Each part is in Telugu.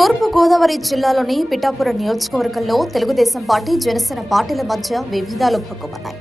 తూర్పుగోదావరి జిల్లాలోని పిఠాపురం నియోజకవర్గంలో తెలుగుదేశం పార్టీ జనసేన పార్టీల మధ్య విభేదాలు భగ్గుమన్నాయి.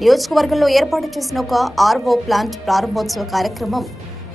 నియోజకవర్గంలో ఏర్పాటు చేసిన ఒక ఆర్ఓ ప్లాంట్ ప్రారంభోత్సవ కార్యక్రమం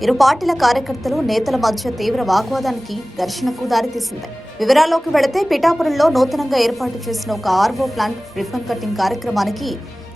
ఇరు పార్టీల కార్యకర్తలు నేతల మధ్య తీవ్ర వాగ్వాదానికి ఘర్షణకు దారితీసింది. వివరాల్లోకి వెళితే పిఠాపురంలో నూతనంగా ఏర్పాటు చేసిన ఒక ఆర్ఓ ప్లాంట్ రిబ్బన్ కటింగ్ కార్యక్రమానికి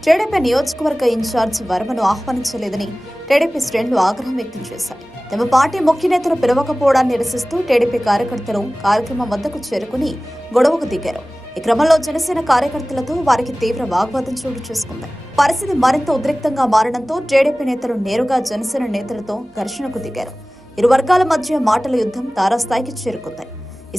టీడీపీ నియోజకవర్గ ఇన్ఛార్జ్ వర్మను ఆహ్వానించలేదని టీడీపీ శ్రేణులు ఆగ్రహం వ్యక్తం చేశారు తమ పార్టీ ముఖ్య నేతలు పిలవకపోవడాన్ని నిరసిస్తూ టీడీపీ కార్యకర్తలు కార్యక్రమం వద్దకు చేరుకుని గొడవకు దిగారు. ఈ క్రమంలో జనసేన కార్యకర్తలతో వారికి తీవ్ర వాగ్వాదం చోటు చేసుకుంది. పరిస్థితి మరింత ఉద్రిక్తంగా మారడంతో టీడీపీ నేతలు నేరుగా జనసేన నేతలతో ఘర్షణకు దిగారు. ఇరు వర్గాల మధ్య మాటల యుద్ధం తారాస్థాయికి చేరుకుంది. ఈ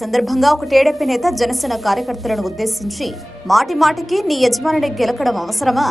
సందర్భంగా ఒక టీడీపీ నేత జనసేన కార్యకర్తలను ఉద్దేశించి మాటి మాటికి నీ యజమానిని గెలకడం అవసరమా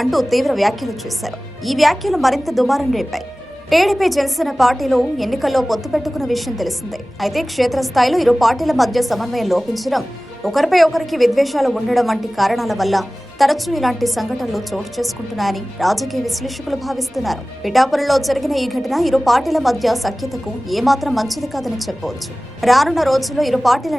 అంటూ తీవ్ర వ్యాఖ్యలు చేశారు. ఈ వ్యాఖ్యలు మరింత దుమారం రేపాయి. టీడీపీ జనసేన పార్టీలు ఎన్నికల్లో పొత్తు పెట్టుకున్న విషయం తెలిసిందే. అయితే క్షేత్రస్థాయిలో ఇరు పార్టీల మధ్య సమన్వయం లోపించడం ఒకరిపై ఒకరికి విద్వేషాలు ఉండడం వంటి కారణాల వల్ల తరచూ ఇలాంటి సంఘటనలు చోటు చేసుకుంటున్నాయని రాజకీయ విశ్లేషకులు భావిస్తున్నారు. పిఠాపురంలో జరిగిన ఈ ఘటన ఇరు పార్టీల మధ్య సఖ్యతకు ఏమాత్రం మంచిది కాదని చెప్పవచ్చు. రానున్న రోజుల్లో ఇరు పార్టీల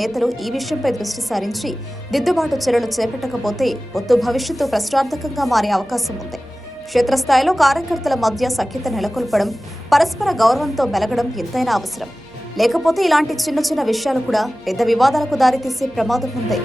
నేతలు ఈ విషయంపై దృష్టి సారించి దిద్దుబాటు చర్యలు చేపట్టకపోతే పొత్తు భవిష్యత్తు ప్రశ్నార్థకంగా మారే అవకాశం ఉంది. క్షేత్రస్థాయిలో కార్యకర్తల మధ్య సఖ్యత నెలకొల్పడం పరస్పర గౌరవంతో మెలగడం ఎంతైనా అవసరం. లేకపోతే ఇలాంటి చిన్న చిన్న విషయాలు కూడా పెద్ద వివాదాలకు దారితీసే ప్రమాదం ఉంది.